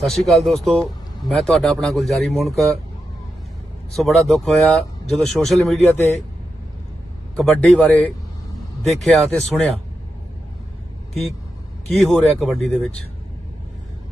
ਸਤਿ ਸ਼੍ਰੀ ਅਕਾਲ ਦੋਸਤੋ, ਮੈਂ ਤੁਹਾਡਾ ਆਪਣਾ ਗੁਲਜਾਰੀ ਮੁਨਕ। ਸੋ ਬੜਾ ਦੁੱਖ ਹੋਇਆ, ਜਦੋਂ ਸੋਸ਼ਲ ਮੀਡੀਆ ਤੇ ਕਬੱਡੀ ਬਾਰੇ ਦੇਖਿਆ ਤੇ ਸੁਣਿਆ ਕਿ ਕੀ ਹੋ ਰਿਹਾ ਕਬੱਡੀ ਦੇ ਵਿੱਚ।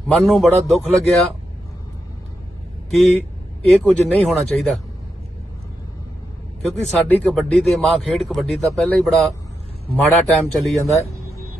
ਮਨ ਨੂੰ ਬੜਾ ਦੁੱਖ ਲੱਗਿਆ ਕਿ ਇਹ ਕੁਝ ਨਹੀਂ ਹੋਣਾ ਚਾਹੀਦਾ। ਕਿਉਂਕਿ ਸਾਡੀ ਕਬੱਡੀ ਤੇ ਮਾਂ ਖੇਡ ਕਬੱਡੀ ਤਾਂ ਪਹਿਲਾਂ ਹੀ ਬੜਾ ਮਾੜਾ ਟਾਈਮ ਚੱਲੀ ਜਾਂਦਾ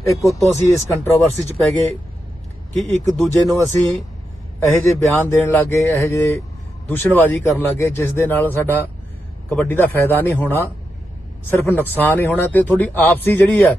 ਇੱਕ ਉਤੋਂ ਅਸੀਂ ਇਸ ਕੰਟਰੋਵਰਸੀ 'ਚ ਪੈ ਗਏ ਕਿ ਇੱਕ ਦੂਜੇ ਨੂੰ ਅਸੀਂ ਇਹੋ ਜਿਹੇ ਬਿਆਨ ਦੇਣ ਲੱਗੇ, ਇਹੋ ਜਿਹੇ ਦੂਸ਼ਣਬਾਜ਼ੀ ਕਰਨ ਲੱਗੇ, ਜਿਸ ਦੇ ਨਾਲ ਸਾਡਾ ਕਬੱਡੀ ਦਾ ਫਾਇਦਾ ਨਹੀਂ ਹੋਣਾ, ਸਿਰਫ ਨੁਕਸਾਨ ਹੀ ਹੋਣਾ ਤੇ ਤੁਹਾਡੀ ਆਪਸੀ ਜਿਹੜੀ ਹੈ,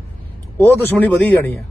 ਉਹ ਦੁਸ਼ਮਣੀ ਵਧੀ ਜਾਣੀ ਹੈ।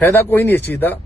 ਫਾਇਦਾ ਕੋਈ ਨਹੀਂ ਇਸ ਚੀਜ਼ ਦਾ।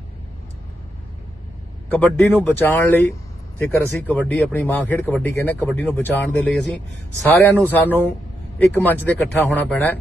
ਕਬੱਡੀ ਨੂੰ ਬਚਾਉਣ ਲਈ, ਜੇਕਰ ਅਸੀਂ ਕਬੱਡੀ, ਆਪਣੀ ਮਾਂ ਖੇਡ ਕਬੱਡੀ ਕਹਿੰਦੇ ਕਬੱਡੀ ਨੂੰ ਬਚਾਉਣ ਦੇ ਲਈ ਅਸੀਂ ਸਾਰਿਆਂ ਨੂੰ ਸਾਨੂੰ ਇੱਕ ਮੰਚ ਤੇ ਇਕੱਠਾ ਹੋਣਾ ਪੈਣਾ ਹੈ।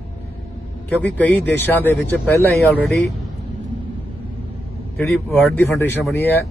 ਕਿਉਂਕਿ ਕਈ ਦੇਸ਼ਾਂ ਦੇ ਵਿੱਚ ਪਹਿਲਾਂ ਹੀ ਆਲਰੇਡੀ ਜਿਹੜੀ ਵਰਲਡ ਦੀ ਫੈਡਰੇਸ਼ਨ ਬਣੀ ਹੈ,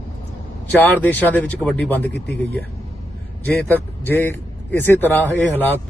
ਚਾਰ ਦੇਸ਼ਾਂ ਦੇ ਵਿੱਚ ਕਬੱਡੀ ਬੰਦ ਕੀਤੀ ਗਈ ਹੈ। ਜੇ ਤੱਕ, ਜੇ ਇਸੇ ਤਰ੍ਹਾਂ ਇਹ ਹਾਲਾਤ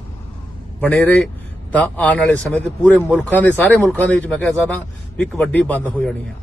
ਬਣੇ ਰਹੇ, ਤਾਂ ਆਉਣ ਵਾਲੇ ਸਮੇਂ ਤੇ ਪੂਰੇ ਮੁਲਕਾਂ ਦੇ, ਸਾਰੇ ਮੁਲਕਾਂ ਦੇ ਵਿੱਚ ਮੈਂ ਕਹਿ ਸਕਦਾ ਵੀ ਕਬੱਡੀ ਬੰਦ ਹੋ ਜਾਣੀ ਹੈ।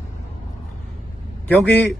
ਕਿਉਂਕਿ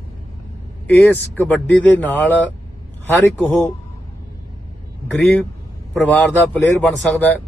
ਇਸ ਕਬੱਡੀ ਦੇ ਨਾਲ ਹਰ ਇੱਕ ਉਹ ਗਰੀਬ ਪਰਿਵਾਰ ਦਾ ਪਲੇਅਰ ਬਣ ਸਕਦਾ ਹੈ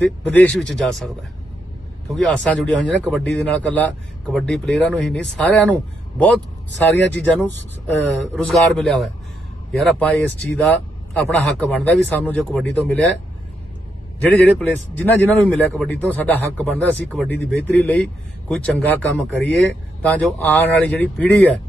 ਤੇ ਵਿਦੇਸ਼ ਵਿੱਚ ਜਾ ਸਕਦਾ ਹੈ। ਕਿਉਂਕਿ ਆਸਾਂ ਜੁੜੀਆਂ ਹੋਈਆਂ ਨੇ ਕਬੱਡੀ ਦੇ ਨਾਲ ਕੱਲਾ ਕਬੱਡੀ ਪਲੇਅਰਾਂ ਨੂੰ ਹੀ ਨਹੀਂ ਸਾਰਿਆਂ ਨੂੰ ਬਹੁਤ ਸਾਰੀਆਂ ਚੀਜ਼ਾਂ ਨੂੰ ਅਹ, ਰੁਜ਼ਗਾਰ ਮਿਲਿਆ ਹੋਇਆ। ਯਾਰ ਆਪਾਂ ਇਸ ਚੀਜ਼ ਦਾ ਆਪਣਾ ਹੱਕ ਬਣਦਾ ਵੀ ਸਾਨੂੰ ਜੋ ਕਬੱਡੀ ਤੋਂ ਮਿਲਿਆ ਜਿਹੜੇ ਜਿਹੜੇ ਪਲੇਸ ਜਿਨ੍ਹਾਂ ਜਿਨ੍ਹਾਂ ਨੂੰ ਵੀ ਮਿਲਿਆ ਕਬੱਡੀ ਤੋਂ ਸਾਡਾ ਹੱਕ ਬਣਦਾ ਅਸੀਂ ਕਬੱਡੀ ਦੀ ਬਿਹਤਰੀ ਲਈ ਕੋਈ ਚੰਗਾ ਕੰਮ ਕਰੀਏ ਤਾਂ ਜੋ ਆਉਣ ਵਾਲੀ ਜਿਹੜੀ ਪੀੜ੍ਹੀ ਹੈ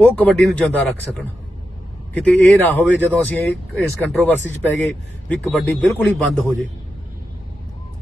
ਉਹ ਕਬੱਡੀ ਨੂੰ ਜਿਉਂਦਾ ਰੱਖ ਸਕਣ। ਕਿਤੇ ਇਹ ਨਾ ਹੋਵੇ ਜਦੋਂ ਅਸੀਂ ਇਸ ਕੰਟਰੋਵਰਸੀ 'ਚ ਪੈ ਗਏ ਵੀ ਕਬੱਡੀ ਬਿਲਕੁਲ ਹੀ ਬੰਦ ਹੋ ਜੇ।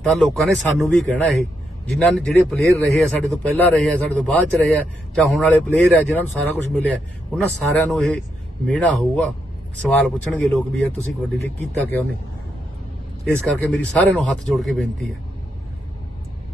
ਤਾਂ ਲੋਕਾਂ ਨੇ ਸਾਨੂੰ ਵੀ ਕਹਿਣਾ ਇਹ, ਜਿਨ੍ਹਾਂ ਨੇ ਜਿਹੜੇ ਪਲੇਅਰ ਰਹੇ ਆ, ਸਾਡੇ ਤੋਂ ਪਹਿਲਾਂ ਰਹੇ ਆ, ਸਾਡੇ ਤੋਂ ਬਾਅਦ 'ਚ ਰਹੇ ਆ, ਜਾਂ ਹੁਣ ਵਾਲੇ ਪਲੇਅਰ ਆ, ਜਿਨ੍ਹਾਂ ਨੂੰ ਸਾਰਾ ਕੁਝ ਮਿਲਿਆ ਉਹਨਾਂ ਸਾਰਿਆਂ ਨੂੰ ਇਹ ਮਿਹਣਾ ਹੋਊਗਾ। ਸਵਾਲ ਪੁੱਛਣਗੇ ਲੋਕ ਵੀ, ਯਾਰ ਤੁਸੀਂ ਕਬੱਡੀ ਲਈ ਕੀਤਾ ਕਿਉਂ ਨਹੀਂ? ਇਸ ਕਰਕੇ ਮੇਰੀ ਸਾਰਿਆਂ ਨੂੰ ਹੱਥ ਜੋੜ ਕੇ ਬੇਨਤੀ ਹੈ।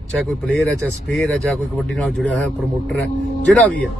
ਚਾਹੇ ਕੋਈ ਪਲੇਅਰ ਹੈ ਚਾਹੇ ਸਪੇਅਰ ਹੈ ਚਾਹੇ ਕੋਈ ਕਬੱਡੀ ਨਾਲ ਜੁੜਿਆ ਹੋਇਆ ਪ੍ਰਮੋਟਰ ਹੈ ਜਿਹੜਾ ਵੀ ਹੈ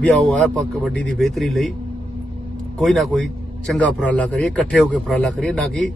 ਵੀ ਆਓ ਆਪਾਂ ਕਬੱਡੀ ਦੀ ਬਿਹਤਰੀ ਲਈ ਕੋਈ ਨਾ ਕੋਈ ਚੰਗਾ ਉਪਰਾਲਾ ਕਰੀਏ, ਇਕੱਠੇ ਹੋ ਕੇ ਉਪਰਾਲਾ ਕਰੀਏ, ਨਾ ਕਿ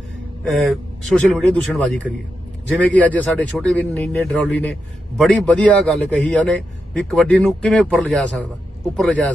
ਸੋਸ਼ਲ ਮੀਡੀਆ ਦੂਸ਼ਣਬਾਜ਼ੀ ਕਰੀਏ। ਜਿਵੇਂ ਕਿ ਅੱਜ ਸਾਡੇ ਛੋਟੇ ਵੀਰ ਨੀਨੇ ਡਰੌਲੀ ਨੇ ਬੜੀ ਵਧੀਆ ਗੱਲ ਕਹੀ ਆ ਉਹਨੇ ਵੀ ਕਬੱਡੀ ਨੂੰ ਕਿਵੇਂ ਉੱਪਰ ਲਿਜਾ ਸਕਦਾ, ਉੱਪਰ ਲਿਜਾ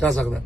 ਜਾ ਸਕਦਾ।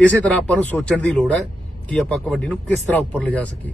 ਇਸੇ ਤਰ੍ਹਾਂ ਆਪਾਂ ਨੂੰ ਸੋਚਣ ਦੀ ਲੋੜ ਹੈ ਕਿ ਆਪਾਂ ਕਬੱਡੀ ਨੂੰ ਕਿਸ ਤਰ੍ਹਾਂ ਉੱਪਰ ਲਿਜਾ ਸਕੀਏ।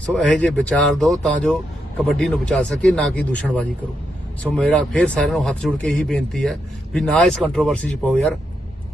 ਸੋ ਇਹੋ ਜਿਹੇ ਵਿਚਾਰ ਦਿਓ ਤਾਂ ਜੋ ਕਬੱਡੀ ਨੂੰ ਬਚਾ ਸਕੇ ਨਾ ਕਿ ਦੂਸ਼ਣਬਾਜ਼ੀ ਕਰੋ। ਸੋ ਮੇਰਾ ਫੇਰ ਸਾਰਿਆਂ ਨੂੰ ਹੱਥ ਜੋੜ ਕੇ ਇਹੀ ਬੇਨਤੀ ਹੈ ਵੀ ਨਾ ਇਸ ਕੰਟਰੋਵਰਸੀ 'ਚ ਪਾਓ ਯਾਰ,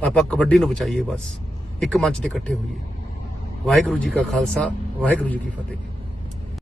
ਆਪਾਂ ਕਬੱਡੀ ਨੂੰ ਬਚਾਈਏ ਬਸ। ਇੱਕ ਮੰਚ ਤੇ ਇਕੱਠੇ ਹੋਈਏ। ਵਾਹਿਗੁਰੂ ਜੀ ਕਾ ਖਾਲਸਾ, ਵਾਹਿਗੁਰੂ ਜੀ ਕੀ ਫਤਿਹ।